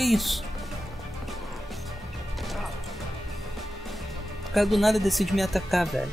Que isso? O cara do nada decide me atacar, velho.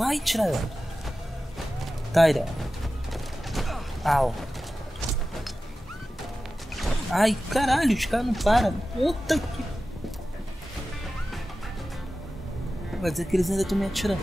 Vai, vai, Tyrion. Tyrion. Au. Ai, caralho, os caras não param. Puta que... Vai dizer que eles ainda estão me atirando.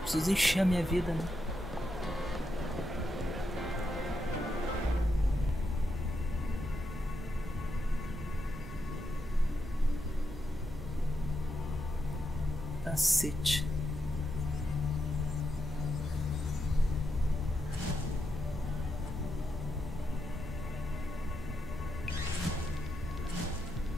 Preciso encher a minha vida, né?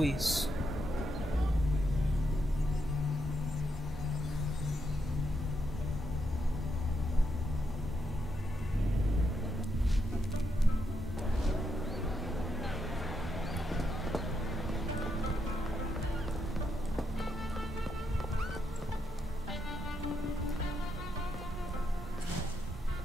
Foi isso?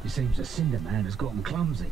It seems the Cinder Man has gotten clumsy.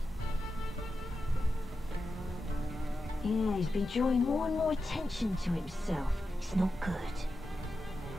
Yeah, he's been drawing more and more attention to himself. It's not good.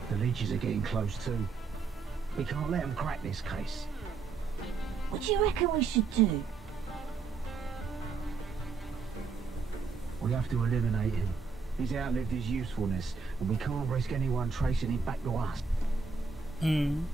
The leeches are getting close too. We can't let them crack this case. What do you reckon we should do? We have to eliminate him. He's outlived his usefulness, and we can't risk anyone tracing him back to us. Hum.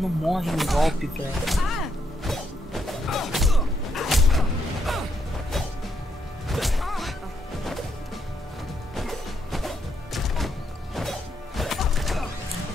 Não morre um golpe, velho.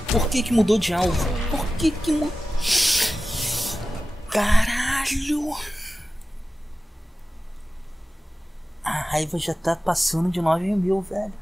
Por que que mudou de alvo? Por que que mudou? Caralho! A raiva já tá passando de 9 mil, velho.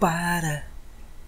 Para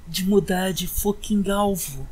de mudar de fucking alvo.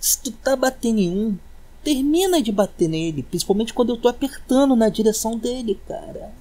Se- tu tá batendo em um, termina de bater nele, principalmente quando eu tô apertando na direção dele, cara.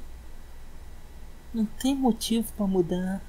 Não tem motivo pra mudar.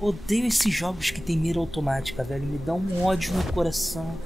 Odeio esses jogos que tem mira automática, velho. Me dá um ódio no coração.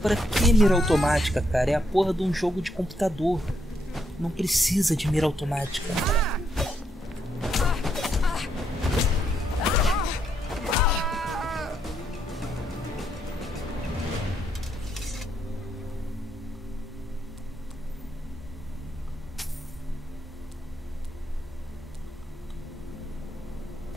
Pra que mira automática, cara? É a porra de um jogo de computador. Não precisa de mira automática.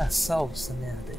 Ah, salva essa merda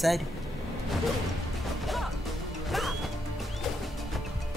Sério?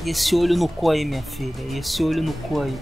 E esse olho no cu aí, minha filha. E esse olho no cu aí.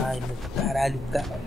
Ai, meu caralho, cara.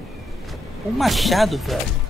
Um machado, velho.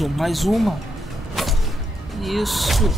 Isso. Mais uma. Isso.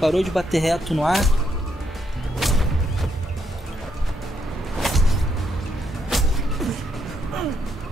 Parou de bater reto no ar.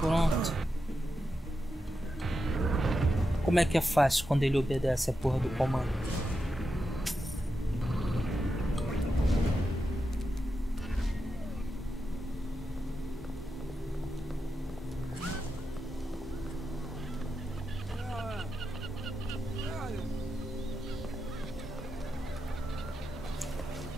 Pronto. Como é que é fácil quando ele obedece a porra do comando?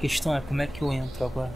Questão é como é que eu entro agora.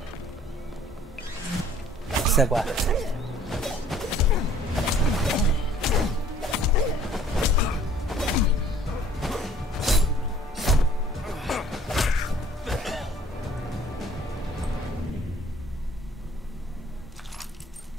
Você aguarda.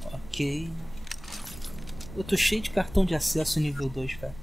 Ok. Eu tô cheio de cartão de acesso nível 2, velho.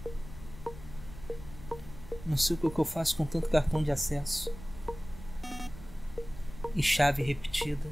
Não sei o que eu faço com tanto cartão de acesso e chave repetida.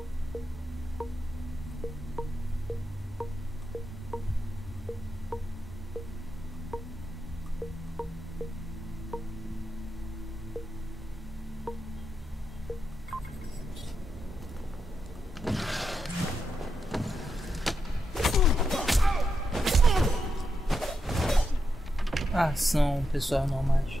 Pessoas normais.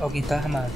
Alguém tá armado.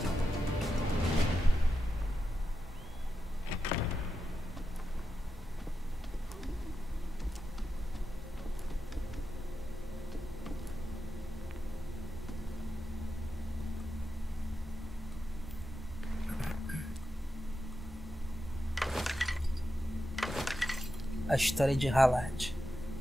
A história de Halard.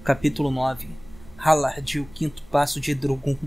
Capítulo 9 Halard o quinto passo de Drugun.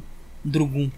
Drugun.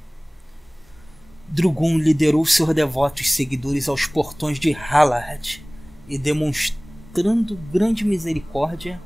Drugun liderou seus devotos seguidores aos portões de Halard e, demonstrando grande misericórdia,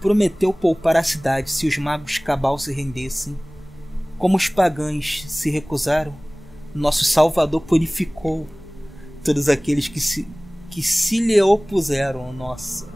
prometeu poupar a cidade se os magos Cabal se rendessem. Como os pagãos se recusaram, nosso Salvador purificou todos aqueles que se, que se lhe opuseram. Nossa.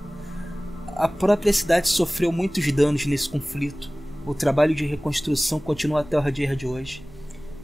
A própria cidade sofreu muitos danos nesse conflito. O trabalho de reconstrução continua até o dia de hoje.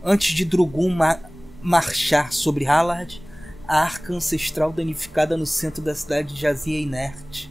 Antes de Drugun ma marchar sobre Halard, a arca ancestral danificada no centro da cidade jazia inerte.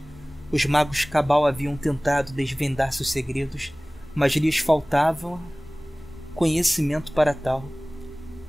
Os magos Cabal haviam tentado desvendar seus segredos, mas lhes faltava conhecimento para tal.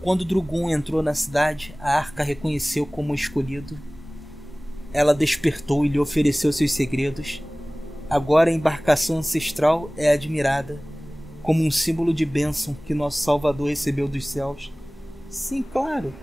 Quando Drugun entrou na cidade, a arca reconheceu como escolhido ela despertou e lhe ofereceu seus segredos. Agora a embarcação ancestral é admirada como um símbolo de bênção que nosso Salvador recebeu dos céus. Sim, claro.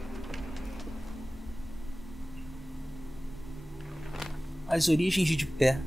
As origens de Pé.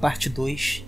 Parte 2.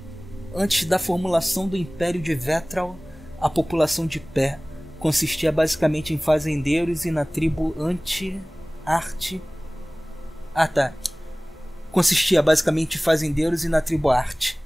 Antes da formulação do Império de Vetral, a população de Pé consistia basicamente em fazendeiros e na tribo anti-arte ah, tá. Consistia basicamente de fazendeiros e na tribo arte.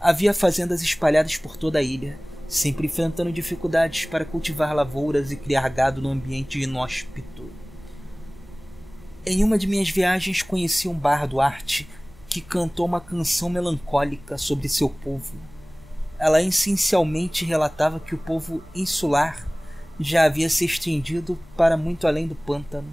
Havia fazendas espalhadas por toda a ilha, sempre enfrentando dificuldades para cultivar lavouras e criar gado no ambiente inóspito. Em uma de minhas viagens conheci um bardo arte que cantou uma canção melancólica sobre seu povo. Ela essencialmente relatava que o povo insular já havia se estendido para muito além do pântano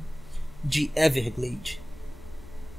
de Everglade,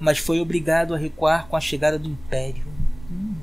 mas foi obrigado a recuar com a chegada do Império. Hum.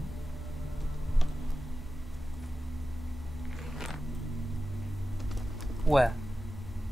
Ué,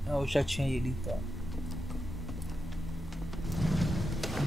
eu já tinha ele então.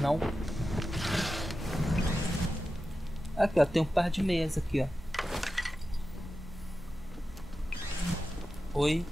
Não. Aqui ó, tem um par de meias aqui ó. Oi.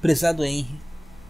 Prezado Henry,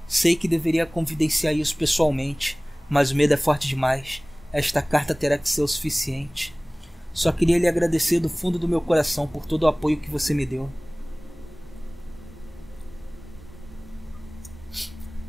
sei que deveria confidenciar isso pessoalmente, mas o medo é forte demais. Esta carta terá que ser o suficiente. Só queria lhe agradecer do fundo do meu coração por todo o apoio que você me deu.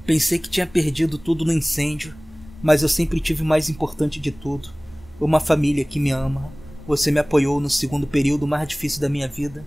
Pensei que tinha perdido tudo no incêndio, mas eu sempre tive o mais importante de tudo: uma família que me ama. Você me apoiou no segundo período mais difícil da minha vida.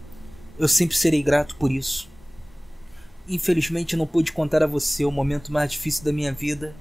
Eu sempre serei grato por isso. Infelizmente não pude contar a você o momento mais difícil da minha vida.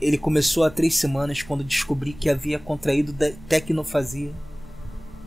Ele começou há três semanas quando descobri que havia contraído tecnofasia.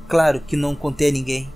Claro que não contei a ninguém.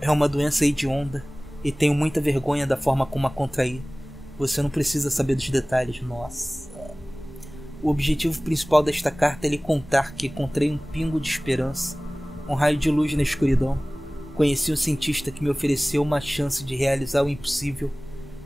É uma doença hedionda e tenho muita vergonha da forma como a contraí. Você não precisa saber dos detalhes, nossa. O objetivo principal desta carta é lhe contar que encontrei um pingo de esperança, um raio de luz na escuridão. Conheci um cientista que me ofereceu uma chance de realizar o impossível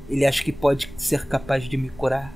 ele acha que pode ser capaz de me curar.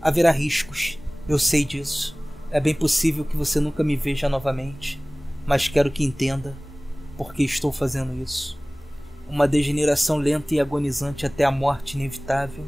Haverá riscos, eu sei disso. É bem possível que você nunca me veja novamente, mas quero que entenda por que estou fazendo isso. Uma degeneração lenta e agonizante até a morte inevitável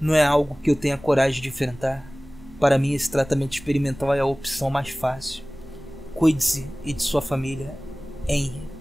não é algo que eu tenha coragem de enfrentar. Para mim, esse tratamento experimental é a opção mais fácil. Cuide-se e de sua família, Henry.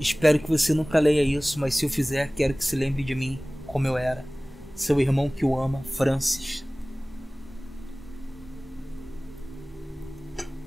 Espero que você nunca leia isso, mas se eu fizer, quero que se lembre de mim como eu era. Seu irmão que o ama, Francis.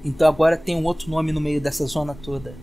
Então agora tem um outro nome no meio dessa zona toda.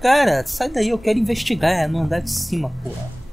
Cara, sai daí, eu quero investigar é no andar de cima, porra.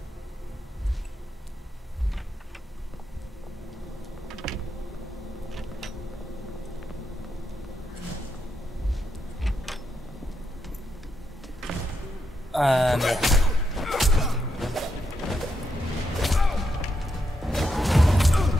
Ah, merda.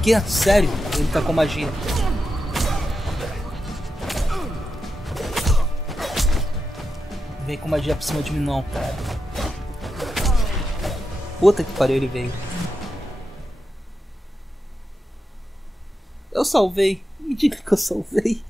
Que? Sério? Ele tá com magia. Vem com magia por cima de mim não, cara. Puta que pariu, ele veio. Eu salvei. Me diga que eu salvei.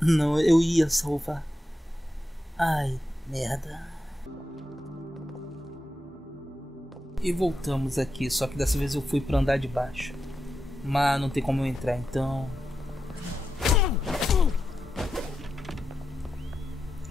Não, eu ia salvar. Ai, Merda. E voltamos aqui, só que dessa vez eu fui para andar de baixo. Mas não tem como eu entrar, então...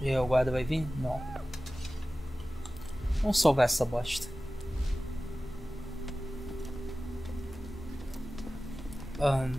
E aí, o guarda vai vir? Não. Vamos salvar essa bosta. Um...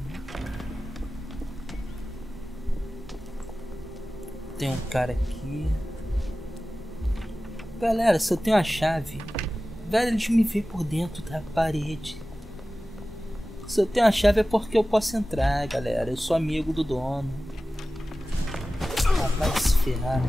Tem um cara aqui. Galera, se eu tenho a chave, velho, eles me vê por dentro da parede. Se eu tenho a chave é porque eu posso entrar, galera. Eu sou amigo do dono. Ah, vai se ferrar.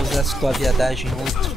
Usar essa tua viadagem outro.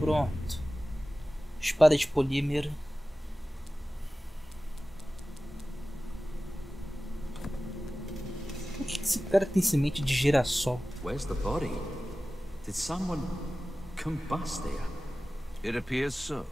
Pronto. Espada de polímero. Cara tem semente de girassol. Where's the body? Did someone combust there? It appears so.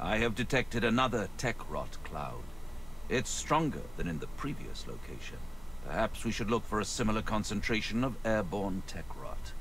I have detected another tech rot cloud. It's stronger than in the previous location. Perhaps we should look for a similar concentration of airborne tech rot.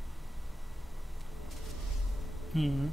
Hmm.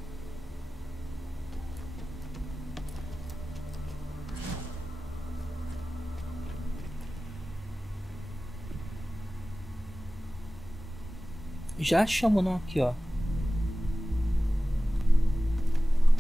Já achamos não aqui, ó.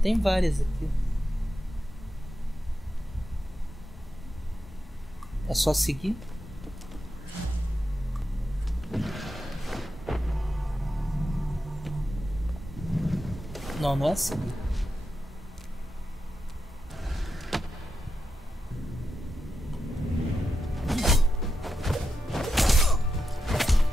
Tem várias aqui. É só seguir. Não, não é seguir.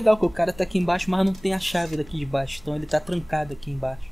Legal que o cara tá aqui embaixo, mas não tem a chave daqui de baixo. Então ele tá trancado aqui embaixo.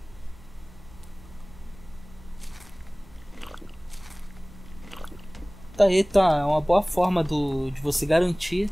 Tá aí, tá. É uma boa forma do, de você garantir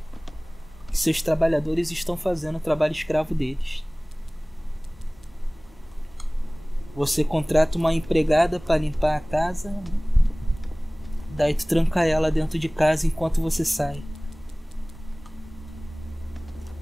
que seus trabalhadores estão fazendo o trabalho escravo deles. Você contrata uma empregada para limpar a casa, daí tu tranca ela dentro de casa enquanto você sai.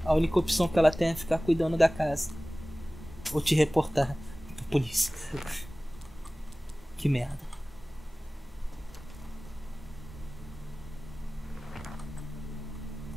A única opção que ela tem é ficar cuidando da casa. Ou te reportar pra polícia. que merda.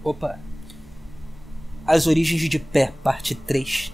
Opa. As origens de Pé, parte 3.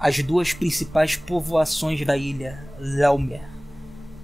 As duas principais povoações da ilha, Lelmer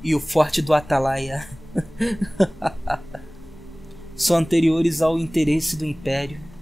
e o Forte do Atalaia, são anteriores ao interesse do Império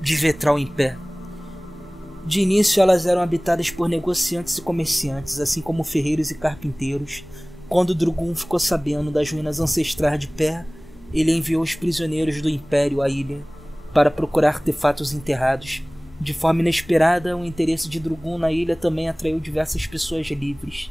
de Vetral em pé. De início, elas eram habitadas por negociantes e comerciantes, assim como ferreiros e carpinteiros. Quando Drugun ficou sabendo das ruínas ancestrais de pé, ele enviou os prisioneiros do Império à ilha para procurar artefatos enterrados. De forma inesperada, o interesse de Drugun na ilha também atraiu diversas pessoas livres,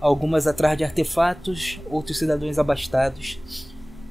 algumas atrás de artefatos, outros cidadãos abastados.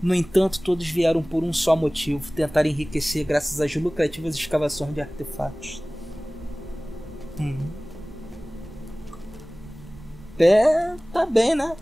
No entanto, todos vieram por um só motivo: tentar enriquecer graças às lucrativas escavações de artefatos. Hum. Pé tá bem, né?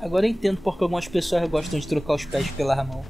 Agora eu entendo porque algumas pessoas gostam de trocar os pés pela mão.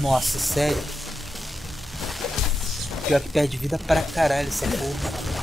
Nossa, sério? Pior que perde vida pra caralho essa porra.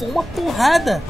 Uma porrada!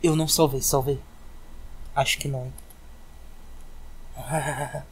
Eu não salvei, salvei. Acho que não.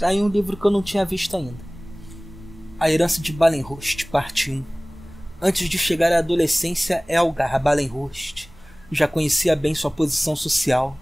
Tá aí um livro que eu não tinha visto ainda. A Herança de Balenhurst, parte 1. Antes de chegar à adolescência, Elgar Balenhurst já conhecia bem sua posição social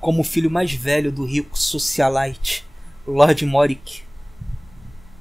como o filho mais velho do rico socialite Lord Morik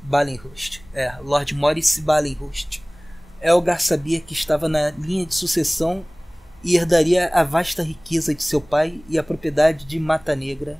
Balenhurst. É, Lord Morris Balenhurst. Elgar sabia que estava na linha de sucessão e herdaria a vasta riqueza de seu pai e a propriedade de Mata Negra.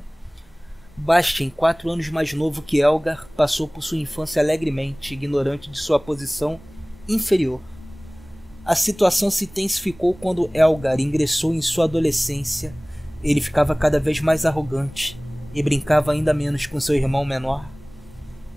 Bastien, quatro anos mais novo que Elgar, passou por sua infância alegremente, ignorante de sua posição inferior. A situação se intensificou quando Elgar ingressou em sua adolescência ele ficava cada vez mais arrogante e brincava ainda menos com seu irmão menor.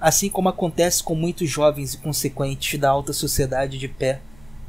Assim como acontece com muitos jovens e consequentes da alta sociedade de pé,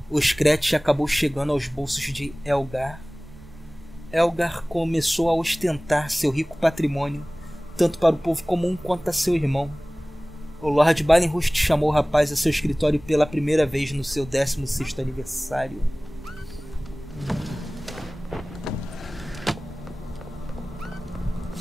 o Scratch acabou chegando aos bolsos de Elgar. Elgar começou a ostentar seu rico patrimônio, tanto para o povo comum quanto a seu irmão. O Lord Balenhurst chamou o rapaz a seu escritório pela primeira vez no seu 16º aniversário.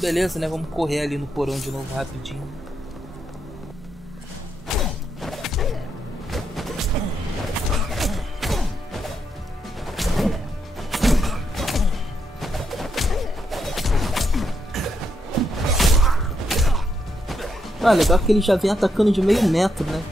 Beleza, né? Vamos correr ali no porão de novo rapidinho. Ah, legal que ele já vem atacando de meio metro, né?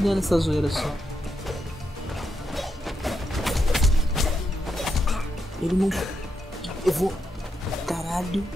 Vendo essa zoeira só. Ele não. Eu vou. Caralho.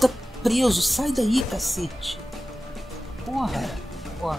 Tá preso, sai daí, cacete. Porra! Ó.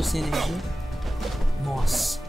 tô sem energia. Nossa.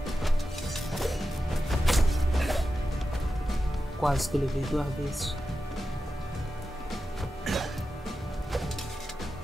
Quase que eu levei duas vezes.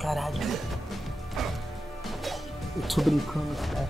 Caralho. Eu tô brincando, cara.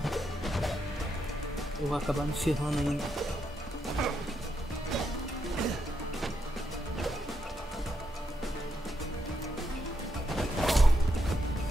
Eu vou acabar me ferrando ainda.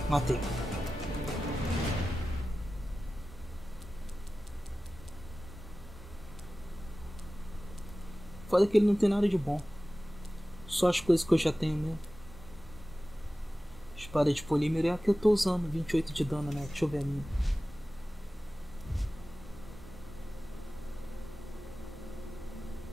Matei. Foda que ele não tem nada de bom. Só as coisas que eu já tenho mesmo. Espada de polímero é a que eu tô usando. 28 de dano, né? Deixa eu ver a minha.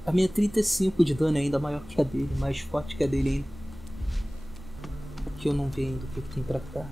A minha 35 de dano é ainda maior que a dele. Mais forte que a dele ainda. Que eu não vi ainda o que, tem pra cá.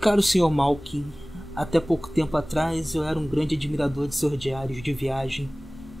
Caro Sr. Malkin, até pouco tempo atrás eu era um grande admirador de seus diários de viagem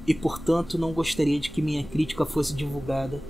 e, portanto, não gostaria de que minha crítica fosse divulgada.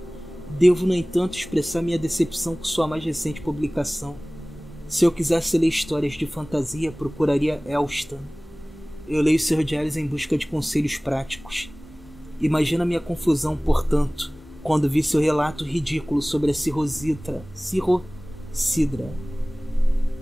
Devo, no entanto, expressar minha decepção com sua mais recente publicação. Se eu quisesse ler histórias de fantasia, procuraria Elstan. Eu leio seus diários em busca de conselhos práticos. Imagina minha confusão, portanto, quando vi seu relato ridículo sobre a cirrositra, cirrocidra.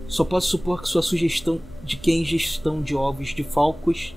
Só posso supor que sua sugestão de que a ingestão de ovos de falcos,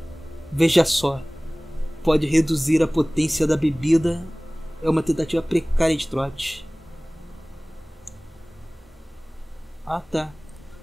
veja só, pode reduzir a potência da bebida é uma tentativa precária de trote. Ah tá.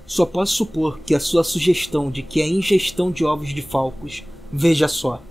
Só posso supor que a sua sugestão de que a ingestão de ovos de falcos, veja só,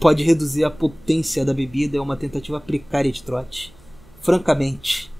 pode reduzir a potência da bebida é uma tentativa precária de trote. Francamente,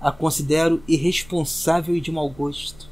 a considero irresponsável e de mau gosto.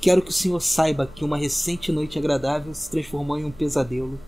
Quero que o senhor saiba que uma recente noite agradável se transformou em um pesadelo.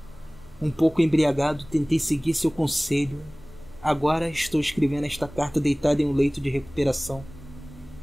Um pouco embriagado, tentei seguir seu conselho. Agora estou escrevendo esta carta deitada em um leito de recuperação.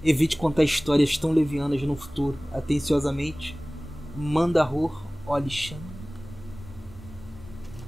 Evite contar histórias tão levianas no futuro. Atenciosamente, Mandahor Olishan.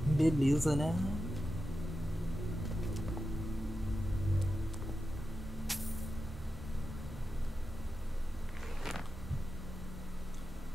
Beleza, né?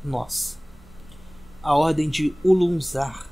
Nossa. A Ordem de Ulunzar.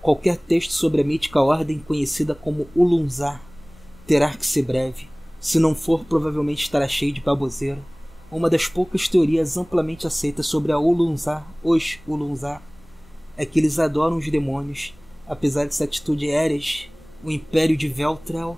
Qualquer texto sobre a mítica ordem conhecida como Ulunzar terá que ser breve. Se não for, provavelmente estará cheio de baboseira. Uma das poucas teorias amplamente aceitas sobre a Ulunzar, os Ulunzar, é que eles adoram os demônios. Apesar dessa atitude Eres, o Império de Veltrel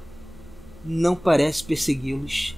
não parece persegui-los.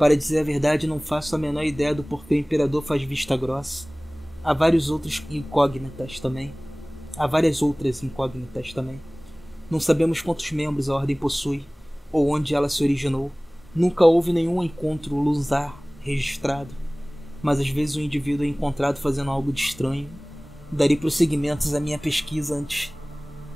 Para dizer a verdade, não faço a menor ideia do porquê o Imperador faz vista grossa. Há vários outros incógnitas também. Há várias outras incógnitas também. Não sabemos quantos membros a Ordem possui, ou onde ela se originou. Nunca houve nenhum encontro luzar registrado, mas às vezes o indivíduo é encontrado fazendo algo de estranho. Darei prosseguimentos à minha pesquisa antes,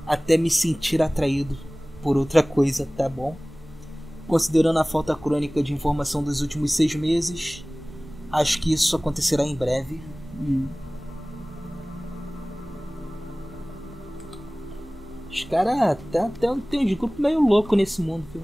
até me sentir atraído por outra coisa, tá bom? Considerando a falta crônica de informação dos últimos seis meses, acho que isso acontecerá em breve. Hum. Os caras tá, tá, tem um grupo meio louco nesse mundo, viu?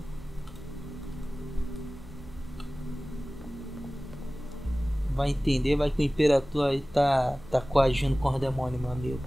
Vai entender, vai que o Imperador aí tá, tá coagindo com o demônio, meu amigo.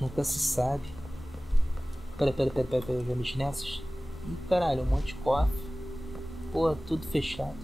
Nunca se sabe. Pera, pera, pera, pera, pera eu já mexi nessas? Ih, caralho, um monte de cofre. Pô, tudo fechado.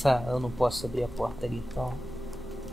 Tá, eu não posso abrir a porta ali então.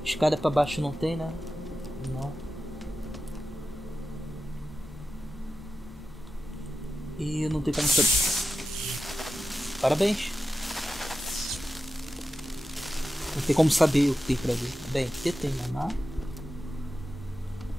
Escada pra baixo não tem, né? Não. E não tem como saber. Parabéns. Não tem como saber o que tem pra ver. Bem, que tem, mamar.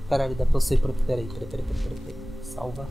Caralho, dá pra ir pra. Peraí, peraí, peraí, peraí, peraí. peraí. Salva.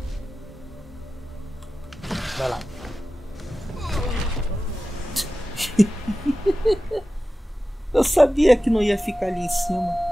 Vai lá. Eu sabia que não ia ficar ali em cima.